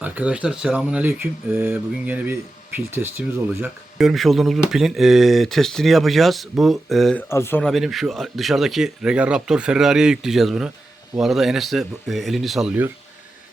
Arkadaşlar selamun aleyküm. Ee, bugün yine bir pil testimiz olacak. Görmüş olduğunuz bu pilin e, testini yapacağız. Bu e, az sonra benim şu dışarıdaki Regal Raptor Ferrari'ye yükleyeceğiz bunu. Bu arada Enes de e, elini sallıyor.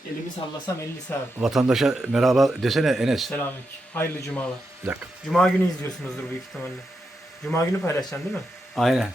Elimi sallasam 50 saat. Vatandaşa merhaba desene Enes. Selamünaleyküm. Hayırlı cumalar. Bir dakika. Cuma günü izliyorsunuzdur büyük ihtimalle. Cuma günü paylaşacaksın değil mi? Aynen.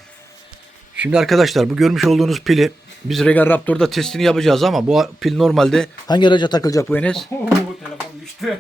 Şimdi arkadaşlar bu görmüş olduğunuz pili biz Regal Raptor'da testini yapacağız ama bu pil normalde hangi araca takılacak bu Enes? Oo, telefon düştü.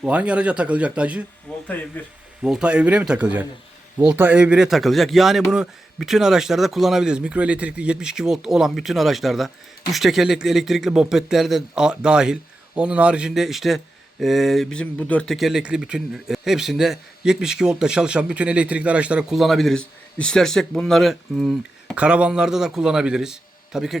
Bu hangi araca takılacak acı? Volta ev 1. Volta Ev1'e mi takılacak? Aynen. Volta Ev1'e takılacak. Yani bunu bütün araçlarda kullanabiliriz. Mikro elektrikli 72 volt olan bütün araçlarda. Üç tekerlekli elektrikli mopetlerde a- dahil. Onun haricinde işte e, bizim bu dört tekerlekli bütün e, hepsinde 72 voltla çalışan bütün elektrikli araçlara kullanabiliriz. İstersek bunları hmm, karavanlarda da kullanabiliriz. Tabii ki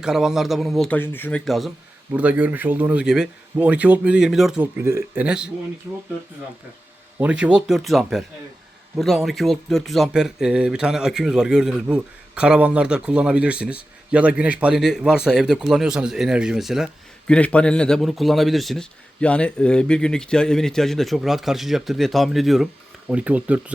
karavanlarda bunun voltajını düşürmek lazım. Burada görmüş olduğunuz gibi bu 12 volt muydu 24 volt muydu Enes? Bu 12 volt 400 amper. 12 volt 400 amper. Evet. Burada 12 volt 400 amper e, bir tane akümüz var gördüğünüz bu karavanlarda kullanabilirsiniz. Ya da güneş paneli varsa evde kullanıyorsanız enerji mesela güneş paneline de bunu kullanabilirsiniz. Yani e, bir günlük ihtiya- evin ihtiyacını da çok rahat karşılayacaktır diye tahmin ediyorum. 12 volt 400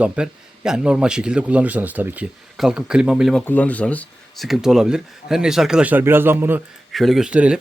amper. Yani normal şekilde kullanırsanız tabii ki. Kalkıp klima milima kullanırsanız sıkıntı olabilir. Her neyse arkadaşlar birazdan bunu şöyle gösterelim.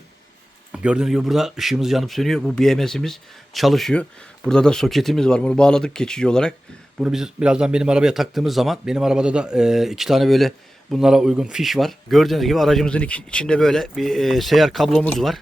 Gördüğünüz gibi burada ışığımız yanıp sönüyor. Bu BMS'imiz çalışıyor. Burada da soketimiz var. Bunu bağladık geçici olarak. Bunu biz birazdan benim arabaya taktığımız zaman benim arabada da e, iki tane böyle bunlara uygun fiş var. Gördüğünüz gibi aracımızın iç- içinde böyle bir e, seyyar kablomuz var.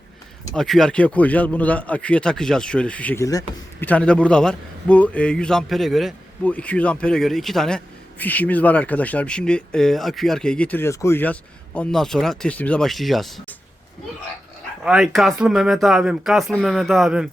Aküyü arkaya koyacağız. Bunu da aküye takacağız şöyle şu şekilde. Bir tane de burada var. Bu e, 100 ampere göre, bu 200 ampere göre iki tane fişimiz var arkadaşlar. Şimdi e, aküyü arkaya getireceğiz, koyacağız. Ondan sonra testimize başlayacağız. Ay kaslı Mehmet abim, kaslı Mehmet abim.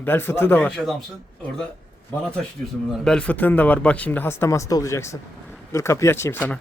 Bel fıtığı da var. adamsın. Orada bana taşıyorsun bunları. Bel fıtığın da var. Bak şimdi hasta hasta olacaksın. Dur kapıyı açayım sana.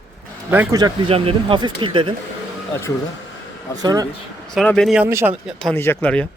Ben kucaklayacağım dedim. Hafif pil dedin. Aç orada. Arkaya Sonra geç. sonra beni yanlış an- tanıyacaklar ya.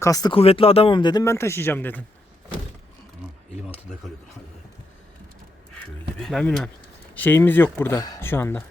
Kaslı kuvvetli adamım dedim. Ben taşıyacağım dedim. Elim altında kalıyor. Şöyle bir. Ben bilmem. Şeyimiz yok burada şu anda.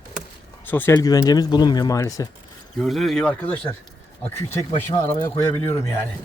Sosyal güvencemiz bulunmuyor maalesef. Gördüğünüz gibi arkadaşlar aküyü tek başıma arabaya koyabiliyorum yani.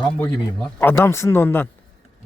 Rambo gibiyim lan. Adamsın da ondan.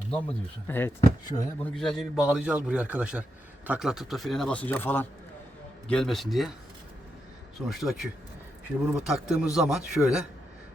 Bundan mı diyorsun? Evet. Şöyle bunu güzelce bir bağlayacağız buraya arkadaşlar. Taklatıp da frene basınca falan gelmesin diye. Sonuçta akü. Şimdi bunu taktığımız zaman şöyle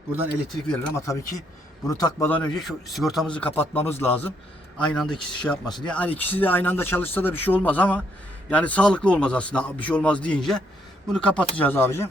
buradan elektrik verir ama tabii ki bunu takmadan önce şu sigortamızı kapatmamız lazım. Aynı anda ikisi şey yapmasın diye. Hani ikisi de aynı anda çalışsa da bir şey olmaz ama yani sağlıklı olmaz aslında bir şey olmaz deyince bunu kapatacağız abicim.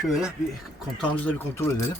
Şöyle bir kontağımızı da bir kontrol edelim.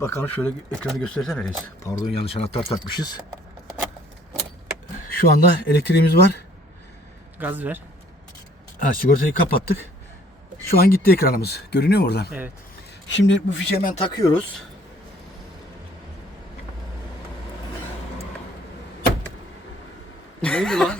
Bakalım şöyle ekranı göstersene reis. Pardon yanlış anahtar takmışız. Şu anda elektriğimiz var. Gaz ver. Ha, sigortayı kapattık. Şu an gitti ekranımız. Görünüyor mu oradan? Evet. Şimdi bu fişi hemen takıyoruz. Neydi lan?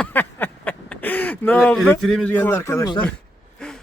Ne Ele- oldu? Elektriğimiz geldi Korktun mu? arkadaşlar.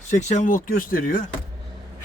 80 volt gösteriyor.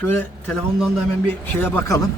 Şöyle telefondan da hemen bir şeye bakalım.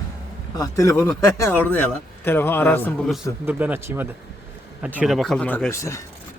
Ha telefonu orada ya lan. Telefon ararsın bulursun. Dur ben açayım hadi. Hadi şöyle Tamam, bakalım kapat arkadaşlar.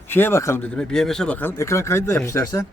Şeye bakalım dedim. BMS'e bakalım. Ekran kaydı da yap Evet. istersen.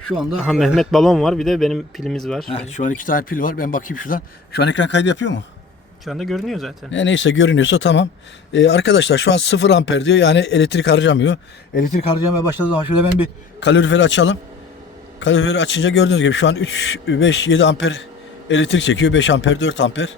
Şu anda Aha Mehmet balon var bir de benim pilimiz var. Ha, şu an iki tane pil var. Ben bakayım şuradan. Şu an ekran kaydı yapıyor mu? Şu anda görünüyor zaten. E, neyse görünüyorsa tamam. E, arkadaşlar şu an 0 amper diyor. Yani elektrik harcamıyor. Elektrik harcamaya başladığı zaman şöyle ben bir kaloriferi açalım. Kaloriferi açınca gördüğünüz gibi şu an 3, 5, 7 amper elektrik çekiyor. 5 amper, 4 amper.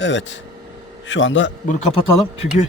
Evet. Şu anda bunu kapatalım. Çünkü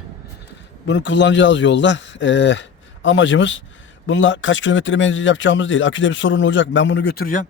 bunu kullanacağız yolda. E, amacımız bununla kaç kilometre menzil yapacağımız değil. Aküde bir sorun olacak. Ben bunu götüreceğim.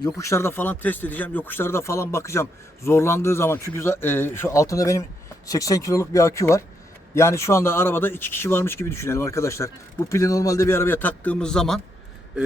Yokuşlarda falan test edeceğim. Yokuşlarda falan bakacağım. Zorlandığı zaman çünkü e, şu altında benim 80 kiloluk bir akü var. Yani şu anda arabada iki kişi varmış gibi düşünelim arkadaşlar. Bu pili normalde bir arabaya taktığımız zaman e,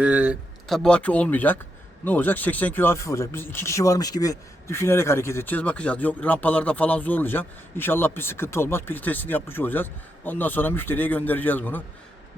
tabi bu akü olmayacak. Ne olacak? 80 kilo hafif olacak. Biz iki kişi varmış gibi düşünerek hareket edeceğiz. Bakacağız. Yok rampalarda falan zorlayacağım. İnşallah bir sıkıntı olmaz. Pil testini yapmış olacağız. Ondan sonra müşteriye göndereceğiz bunu.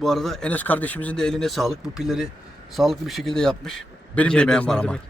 Bu arada Enes kardeşimizin de eline sağlık. Bu pilleri sağlıklı bir şekilde yapmış. Benim de Rica emeğim ederiz, var ama. demek.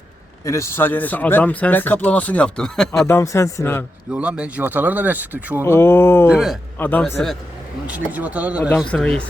Enes'i sadece Ben, adam ben sensin. kaplamasını yaptım. Adam sensin abi. Yo lan ben civataları da ben sıktım çoğunu. Oo. Değil mi? Adamsın. Evet, evet. Bunun içindeki civataları da ben Adamsın sıktım. reis.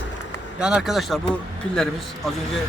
Yani arkadaşlar bu pillerimiz az önce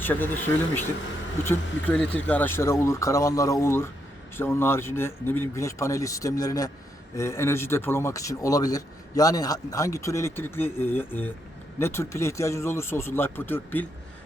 içeride de söylemiştim. bütün mikro elektrikli araçlara olur, karavanlara olur. İşte onun haricinde ne bileyim güneş paneli sistemlerine e, enerji depolamak için olabilir. Yani ha- hangi tür elektrikli e, e, ne tür pile ihtiyacınız olursa olsun LiPo4 pil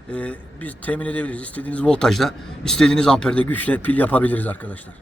e, biz temin edebiliriz. İstediğiniz voltajda, istediğiniz amperde güçle pil yapabiliriz arkadaşlar.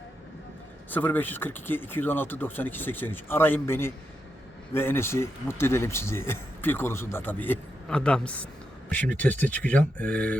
0542 216 92 83 arayın beni ve Enes'i mutlu edelim sizi pil konusunda tabii. Adamsın. Şimdi teste çıkacağım. Ee,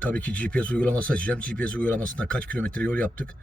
tabii ki GPS uygulaması açacağım. GPS uygulamasında kaç kilometre yol yaptık.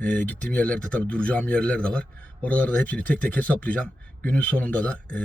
Ee, gittiğim yerlerde tabii duracağım yerler de var. Oralarda hepsini tek tek hesaplayacağım. Günün sonunda da e,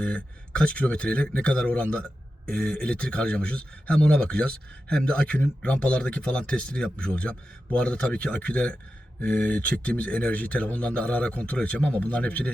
kaç kilometreyle ne kadar oranda e, elektrik harcamışız. Hem ona bakacağız. Hem de akünün rampalardaki falan testini yapmış olacağım. Bu arada tabii ki aküde e, çektiğimiz enerjiyi telefondan da ara ara kontrol edeceğim ama bunların hepsini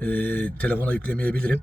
e, telefona yüklemeyebilirim.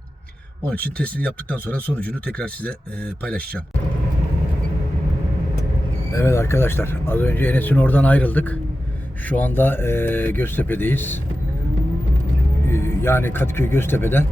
Onun için testini yaptıktan sonra sonucunu tekrar size e, paylaşacağım. Evet arkadaşlar az önce Enes'in oradan ayrıldık. Şu anda e, Göztepe'deyiz. E, yani Kadıköy Göztepe'den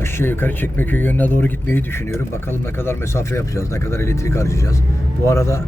aşağı yukarı Çekmeköy yönüne doğru gitmeyi düşünüyorum. Bakalım ne kadar mesafe yapacağız, ne kadar elektrik harcayacağız. Bu arada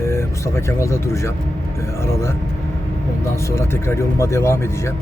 e, Mustafa Kemal'da duracağım e, arada. Ondan sonra tekrar yoluma devam edeceğim.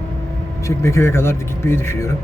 Çekmeköy'e kadar da gitmeyi düşünüyorum.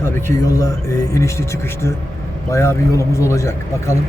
Tabii ki yolla e, inişli çıkışlı bayağı bir yolumuz olacak. Bakalım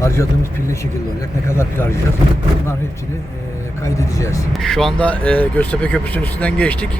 harcadığımız pil ne şekilde olacak, ne kadar pil harcayacağız. Bunların hepsini e, kaydedeceğiz. Şu anda e, Göztepe Köprüsü'nün üstünden geçtik.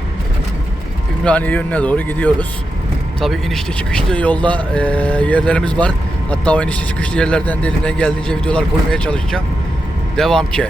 Ümraniye yönüne doğru gidiyoruz. Tabii inişli çıkışlı yolda e, yerlerimiz var. Hatta o inişli çıkışlı yerlerden de elimden geldiğince videolar koymaya çalışacağım. Devam ki.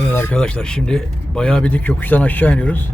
Evet arkadaşlar şimdi bayağı bir dik yokuştan aşağı iniyoruz.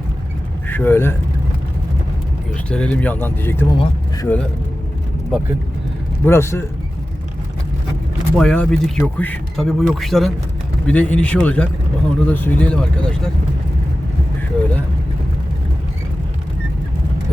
Şöyle gösterelim yandan diyecektim ama şöyle bakın. Burası bayağı bir dik yokuş. Tabii bu yokuşların bir de inişi olacak. Onu da söyleyelim arkadaşlar. Şöyle.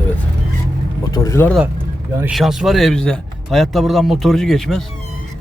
Evet. Motorcular da yani şans var ya bizde. Hayatta buradan motorcu geçmez.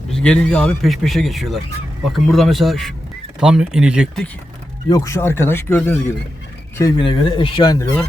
Biz gelince abi peş peşe geçiyorlar. Bakın burada mesela şu- tam inecektik. Yokuşu arkadaş gördüğünüz gibi keyfine göre eşya indiriyorlar.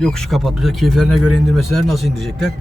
Yokuşu kapatmışlar. Keyiflerine göre indirmeseler nasıl indirecekler?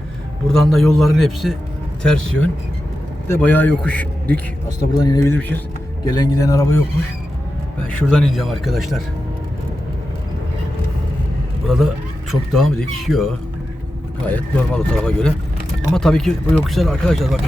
Buradan da yolların hepsi ters yön. De bayağı yokuş dik. Aslında buradan inebilirmişiz. Gelen giden araba yokmuş. Ben şuradan ineceğim arkadaşlar. Burada çok daha mı dik? Yok. Gayet normal o tarafa göre. Ama tabii ki bu yokuşlar arkadaşlar bakın.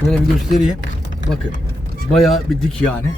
Şöyle bir göstereyim. Bakın. Bayağı bir dik yani.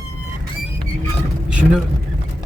Şimdi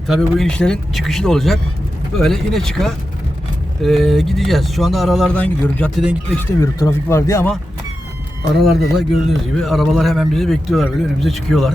tabii bu inişlerin çıkışı da olacak. Böyle ine çıka e, gideceğiz. Şu anda aralardan gidiyorum. Caddeden gitmek istemiyorum. Trafik var diye ama aralarda da gördüğünüz gibi arabalar hemen bizi bekliyorlar. Böyle önümüze çıkıyorlar.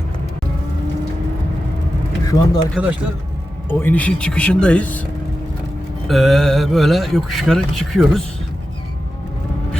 Şu anda arkadaşlar o inişin çıkışındayız. Ee, böyle yokuş yukarı çıkıyoruz.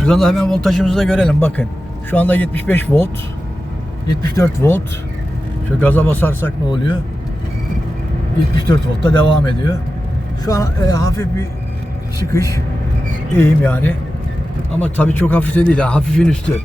Şuradan da hemen voltajımızı da görelim bakın. Şu anda 75 volt. 74 volt. Şu gaza basarsak ne oluyor? 74 voltta devam ediyor. Şu an e, hafif bir çıkış. İyiyim yani. Ama tabii çok hafif de değil. Yani hafifin üstü.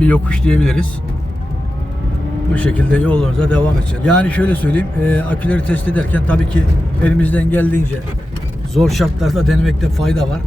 Bir yokuş diyebiliriz. Bu şekilde yollarımıza devam edeceğiz. Yani şöyle söyleyeyim, e, aküleri test ederken tabii ki elimizden geldiğince zor şartlarda denemekte fayda var.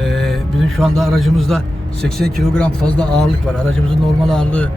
E, bizim şu anda aracımızda 80 kilogram fazla ağırlık var. Aracımızın normal ağırlığı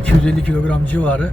250 kilogram civarı.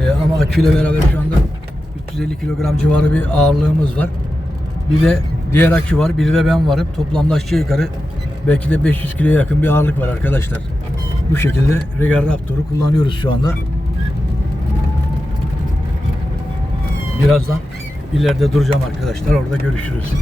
E, ama aküyle beraber şu anda 350 kilogram civarı bir ağırlığımız var. Bir de diğer akü var, bir de ben varım. Toplamda aşağı yukarı belki de 500 kiloya yakın bir ağırlık var arkadaşlar. Bu şekilde Regar Raptor'u kullanıyoruz şu anda. Birazdan ileride duracağım arkadaşlar. Orada görüşürüz.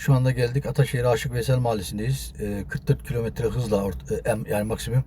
Şu anda geldik Ataşehir Aşık Veysel Mahallesi'ndeyiz. Ee, 44 kilometre hızla e, yani maksimum.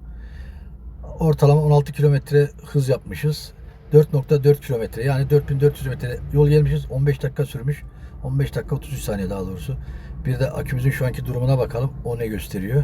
Ortalama 16 kilometre hız yapmışız. 4.4 kilometre yani 4400 metre yol gelmişiz. 15 dakika sürmüş. 15 dakika 33 saniye daha doğrusu. Bir de akümüzün şu anki durumuna bakalım. O ne gösteriyor?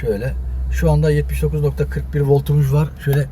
Şöyle. Şu anda 79.41 voltumuz var. Şöyle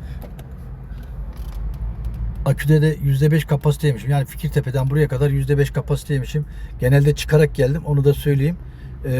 aküde de %5 kapasiteymişim. Yani Fikirtepe'den buraya kadar %5 kapasiteymişim. Genelde çıkarak geldim. Onu da söyleyeyim. Ee,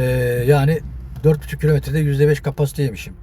yani 4,5 kilometrede %5 kapasiteymişim.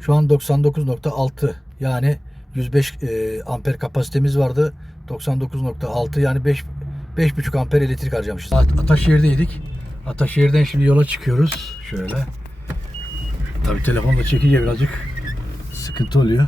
Şu an 99.6 yani 105 e, amper kapasitemiz vardı. 99.6 yani 5 5,5 amper elektrik harcamışız. At- Ataşehir'deydik. Ataşehir'den şimdi yola çıkıyoruz. Şöyle. Tabii telefonla çekince birazcık sıkıntı oluyor.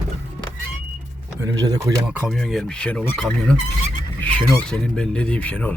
Önümüze de kocaman kamyon gelmiş. Şenol'un kamyonu. Şenol senin ben ne diyeyim Şenol.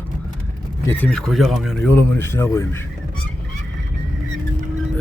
Getirmiş koca kamyonu yolumun üstüne koymuş.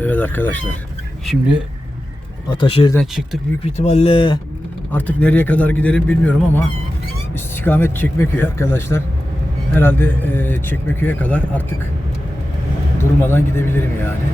Evet arkadaşlar. Şimdi Ataşehir'den çıktık büyük ihtimalle. Artık nereye kadar giderim bilmiyorum ama istikamet Çekmeköy arkadaşlar. Herhalde e, Çekmeköy'e kadar artık durmadan gidebilirim yani.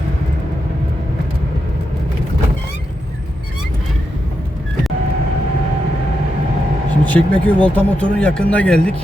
Şimdi Çekmeköy Volta Motor'un yakınına geldik.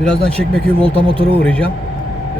Birazdan Çekmeköy Volta Motor'a uğrayacağım.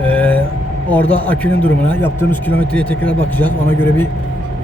Ee, orada akünün durumuna, yaptığımız kilometreye tekrar bakacağız. Ona göre bir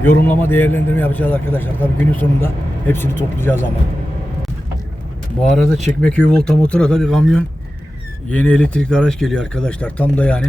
yorumlama, değerlendirme yapacağız arkadaşlar. Tabii günün sonunda hepsini toplayacağız ama. Bu arada Çekmeköy Volta Motor'a da bir kamyon yeni elektrikli araç geliyor arkadaşlar. Tam da yani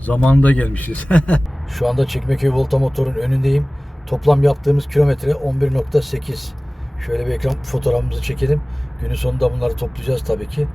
zamanında gelmişiz. Şu anda Çekmeköy Volta Motor'un önündeyim. Toplam yaptığımız kilometre 11.8. Şöyle bir ekran fotoğrafımızı çekelim. Günün sonunda bunları toplayacağız tabii ki.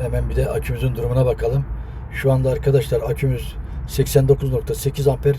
Hemen bir de akümüzün durumuna bakalım. Şu anda arkadaşlar akümüz 89.8 amper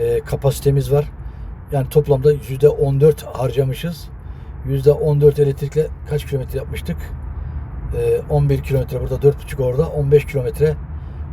e, kapasitemiz var. Yani toplamda %14 harcamışız. %14 elektrikle kaç kilometre yapmıştık? E, 11 kilometre burada 4,5 orada 15 kilometre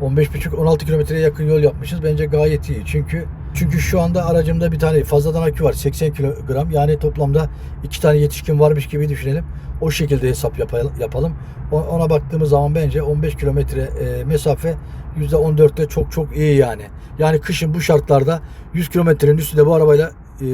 15,5 16 kilometreye yakın yol yapmışız. Bence gayet iyi. Çünkü çünkü şu anda aracımda bir tane fazladan akü var. 80 kilogram. Yani toplamda iki tane yetişkin varmış gibi düşünelim. O şekilde hesap yapalım. Ona baktığımız zaman bence 15 kilometre e, mesafe %14'te çok çok iyi yani. Yani kışın bu şartlarda 100 kilometrenin üstünde bu arabayla e,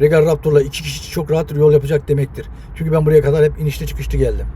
Regal Raptor'la iki kişi çok rahat yol yapacak demektir. Çünkü ben buraya kadar hep inişli çıkışlı geldim.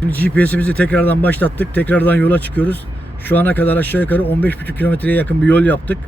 Şimdi GPS'imizi tekrardan başlattık. Tekrardan yola çıkıyoruz. Şu ana kadar aşağı yukarı 15,5 kilometreye yakın bir yol yaptık.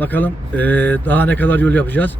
Bakalım eee, daha ne kadar yol yapacağız.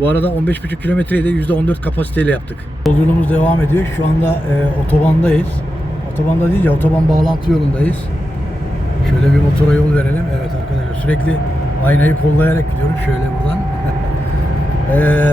Bu arada 15,5 kilometreyi de %14 kapasiteyle yaptık. Yolculuğumuz devam ediyor. Şu anda eee, otobandayız. Otobanda değil ya otoban bağlantı yolundayız. Şöyle bir motora yol verelim. Evet arkadaşlar sürekli aynayı kollayarak gidiyorum. Şöyle buradan.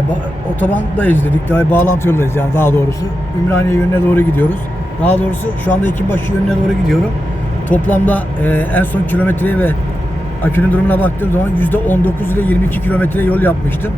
Ba- otobandayız dedik. Daha bağlantı yoldayız yani daha doğrusu. Ümraniye yönüne doğru gidiyoruz. Daha doğrusu şu anda Ekinbaşı yönüne doğru gidiyorum. Toplamda e, en son kilometreye ve akünün durumuna baktığım zaman %19 ile 22 kilometre yol yapmıştım.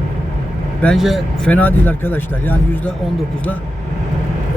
Bence fena değil arkadaşlar. Yani %19'la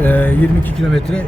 e, 22 kilometre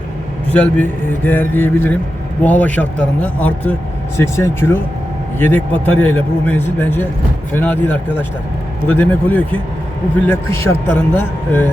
güzel bir e, değer diyebilirim. Bu hava şartlarında artı 80 kilo yedek batarya ile bu menzil bence fena değil arkadaşlar. Bu da demek oluyor ki bu pille kış şartlarında e,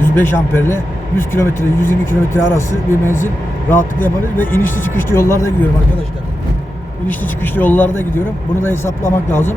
105 amperle 100 kilometre 120 kilometre arası bir menzil rahatlıkla yapabilir ve inişli çıkışlı yollarda gidiyorum arkadaşlar. İnişli çıkışlı yollarda gidiyorum. Bunu da hesaplamak lazım.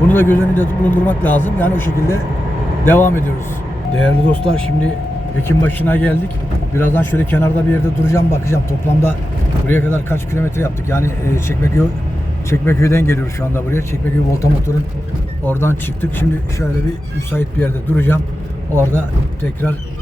Bunu da göz önünde bulundurmak lazım. Yani o şekilde devam ediyoruz. Değerli dostlar şimdi Ekim başına geldik. Birazdan şöyle kenarda bir yerde duracağım bakacağım. Toplamda buraya kadar kaç kilometre yaptık. Yani e, Çekmeköy, Çekmeköy'den geliyoruz şu anda buraya. Çekmeköy Volta Motor'un oradan çıktık. Şimdi şöyle bir müsait bir yerde duracağım. Orada tekrar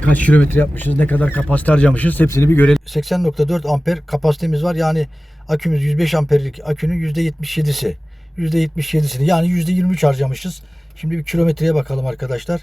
kaç kilometre yapmışız, ne kadar kapasite harcamışız hepsini bir görelim. 80.4 amper kapasitemiz var. Yani akümüz 105 amperlik akünün %77'si. %77'sini yani %23 harcamışız. Şimdi bir kilometreye bakalım arkadaşlar.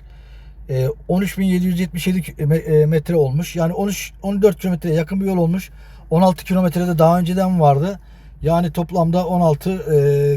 Ee, 13.777 ki- me- e, metre olmuş. Yani 13 14 kilometreye yakın bir yol olmuş. 16 kilometrede daha önceden vardı. Yani toplamda 16 e,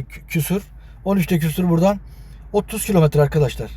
kü- küsür. 13'te küsür buradan 30 kilometre arkadaşlar.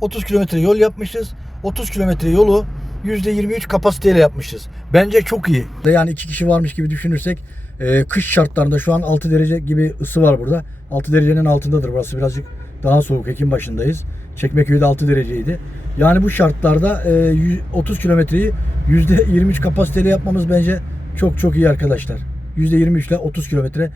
30 kilometre yol yapmışız. 30 kilometre yolu %23 kapasiteyle yapmışız. Bence çok iyi. Yani iki kişi varmış gibi düşünürsek e, kış şartlarında şu an 6 derece gibi ısı var burada. 6 derecenin altındadır burası birazcık daha soğuk. Ekim başındayız. Çekmeköy'de 6 dereceydi. Yani bu şartlarda e, yü- 30 kilometreyi %23 kapasiteyle yapmamız bence çok çok iyi arkadaşlar. %23 ile 30 kilometre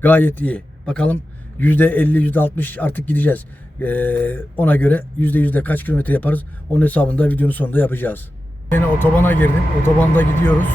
gayet iyi. Bakalım %50, %60 artık gideceğiz. Ee, ona göre %100'de kaç kilometre yaparız onun hesabını da videonun sonunda yapacağız. Yine otobana girdim. Otobanda gidiyoruz.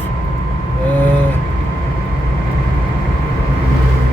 Ee,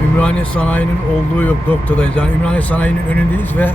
Ümraniye Sanayi'nin olduğu yok noktadayız. Yani Ümraniye Sanayi'nin önündeyiz ve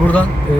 buradan e,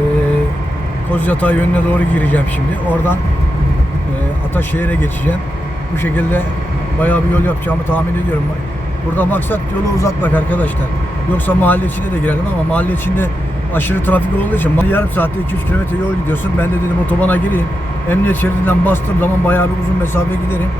Kozyatağı yönüne doğru gireceğim şimdi. Oradan e, Ataşehir'e geçeceğim. Bu şekilde bayağı bir yol yapacağımı tahmin ediyorum. Burada maksat yolu uzatmak arkadaşlar. Yoksa mahalle içine de girerdim ama mahalle içinde aşırı trafik olduğu için yarım saatte 200 kilometre yol gidiyorsun. Ben de dedim otobana gireyim. Emniyet şeridinden bastığım zaman bayağı bir uzun mesafe giderim.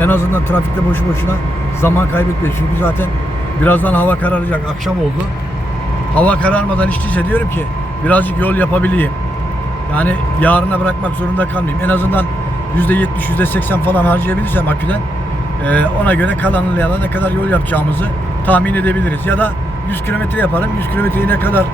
En azından trafikte boşu boşuna zaman kaybetmeyin. Çünkü zaten birazdan hava kararacak. Akşam oldu. Hava kararmadan içtiyse diyorum ki birazcık yol yapabileyim. Yani yarına bırakmak zorunda kalmayayım. En azından %70, %80 falan harcayabilirsem aküden ona göre kalanıyla ne kadar yol yapacağımızı tahmin edebiliriz. Ya da 100 kilometre yaparım. 100 kilometreyi ne kadar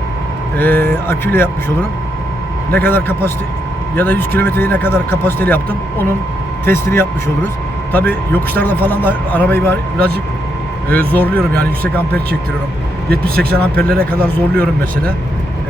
e, aküyle yapmış olurum. Ne kadar kapasite ya da 100 kilometreyi ne kadar kapasiteli yaptım. Onun testini yapmış oluruz. Tabi yokuşlarda falan da arabayı birazcık e, zorluyorum yani yüksek amper çektiriyorum. 70-80 amperlere kadar zorluyorum mesela.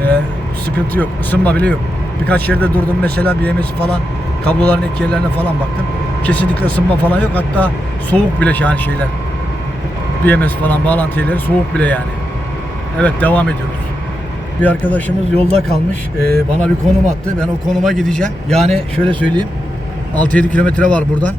E, sıkıntı yok. ısınma bile yok. Birkaç yerde durdum mesela BMS falan kabloların ek yerlerine falan baktım. Kesinlikle ısınma falan yok. Hatta soğuk bile yani şeyler. BMS falan bağlantı yerleri soğuk bile yani. Evet devam ediyoruz. Bir arkadaşımız yolda kalmış. Ee, bana bir konum attı. Ben o konuma gideceğim. Yani şöyle söyleyeyim. 6-7 kilometre var buradan.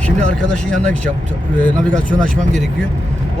Şimdi arkadaşın yanına gideceğim. Ee, navigasyon açmam gerekiyor.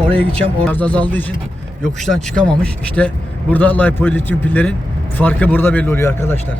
Oraya gideceğim. Orada azaldığı için yokuştan çıkamamış. İşte burada lipo lityum pillerin farkı burada belli oluyor arkadaşlar.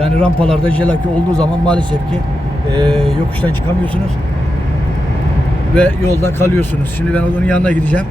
Yani rampalarda jel akü olduğu zaman maalesef ki e, yokuştan çıkamıyorsunuz ve yolda kalıyorsunuz. Şimdi ben onun yanına gideceğim.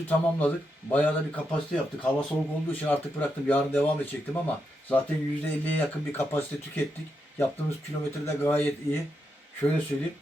Günümüzü tamamladık. Bayağı da bir kapasite yaptık. Hava soğuk olduğu için artık bıraktım. Yarın devam edecektim ama zaten %50'ye yakın bir kapasite tükettik. Yaptığımız kilometre de gayet iyi. Şöyle söyleyeyim.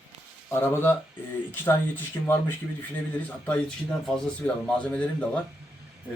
Arabada e, iki tane yetişkin varmış gibi düşünebiliriz. Hatta yetişkinden fazlası bile var. Malzemelerim de var. E,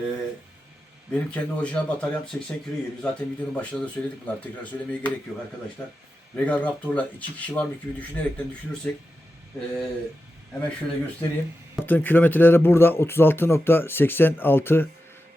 benim kendi orijinal bataryam 80 kilo geliyor. Zaten videonun başında da söyledik bunlar. Tekrar söylemeye gerek yok arkadaşlar. Regal Raptor'la iki kişi varmış gibi düşünerekten düşünürsek e, hemen şöyle göstereyim. Yaptığım kilometreleri burada 36.86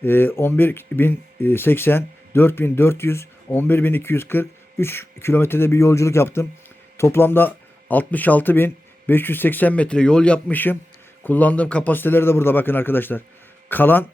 e, 11.080 4400 11.240 3 kilometrede bir yolculuk yaptım. Toplamda 66.580 metre yol yapmışım. Kullandığım kapasiteleri de burada bakın arkadaşlar. Kalan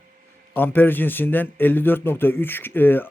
amper cinsinden 54.3 e,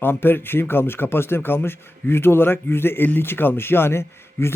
amper şeyim kalmış, kapasitem kalmış. Yüzde olarak yüzde 52 kalmış. Yani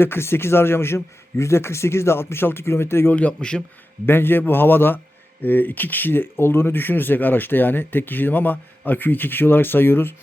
48 harcamışım. Yüzde 48 de 66 kilometre yol yapmışım. Bence bu havada e, iki kişi olduğunu düşünürsek araçta yani tek kişiydim ama aküyü iki kişi olarak sayıyoruz.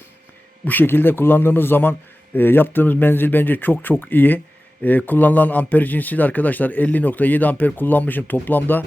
Bu şekilde kullandığımız zaman e, yaptığımız menzil bence çok çok iyi. E, kullanılan amper cinsi de arkadaşlar 50.7 amper kullanmışım toplamda.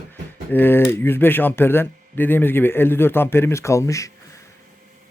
E, 105 amperden dediğimiz gibi 54 amperimiz kalmış.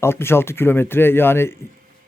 66 kilometre yani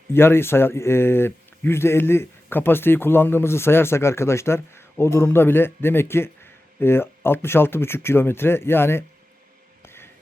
yarı sayar, e, %50 kapasiteyi kullandığımızı sayarsak arkadaşlar o durumda bile demek ki e, 66,5 kilometre yani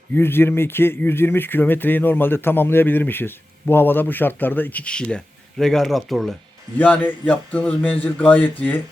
122 123 kilometreyi normalde tamamlayabilirmişiz. Bu havada bu şartlarda iki kişiyle. Regal Raptor'la. Yani yaptığımız menzil gayet iyi.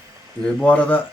E, bu arada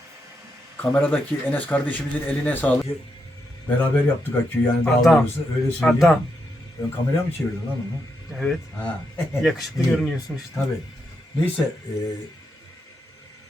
kameradaki Enes kardeşimizin eline sağlık. Beraber yaptık aküyü yani daha Adam. doğrusu öyle söyleyeyim. Adam. Ön kamera mı çevirdin lan onu? Evet. Ha. Yakışıklı görünüyorsun işte. Tabii. Neyse. E,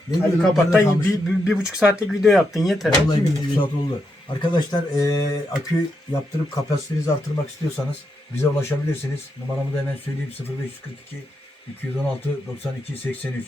ne Hadi kapat da bir, bir, bir buçuk saatlik video yaptın yeter. Vallahi bir buçuk saat oldu. Arkadaşlar e, akü yaptırıp kapasitenizi artırmak istiyorsanız bize ulaşabilirsiniz. Numaramı da hemen söyleyeyim 0542 216 92 83.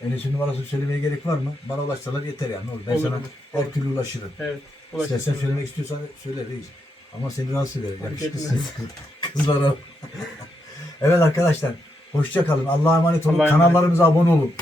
Enes'in numarasını söylemeye gerek var mı? Bana ulaşsalar yeter yani. Olur. Ben Olur, sana her türlü ulaşırım. Evet. İstersen ulaşırsın. söylemek istiyorsan söyle reis. Ama seni rahatsız eder. Fark Yakışıklısın. Kızlara. evet arkadaşlar. Hoşça kalın. Allah'a emanet olun. Emanet. Kanallarımıza abone olun.